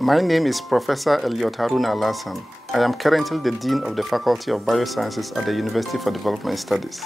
My name is Professor Elliot Haruna Alhassan. I am currently the Dean of the Faculty of Biosciences at the University for Development Studies.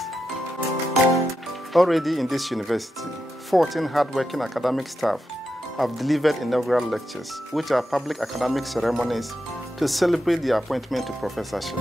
Already in this university, 14 hardworking academic staff have delivered inaugural lectures, which are public academic ceremonies to celebrate the appointment to professorship.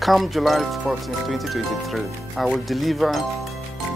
Come July 14, 2023, I will deliver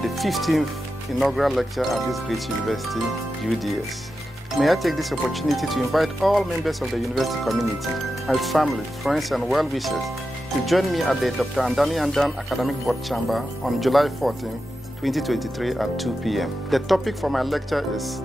the 15th inaugural lecture at this great university, UDS. May I take this opportunity to invite all members of the university community, my family, friends, and well-wishers to join me at the Dr. Andani Andan Academic Board Chamber on July 14, 2023 at 2 p.m. The topic for my lecture is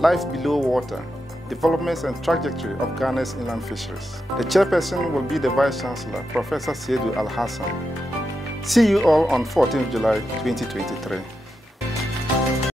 Life Below Water, Developments and Trajectory of Ghana's Inland Fisheries. The chairperson will be the Vice Chancellor, Professor Seidu Al-Hassan. See you all on 14th July 2023.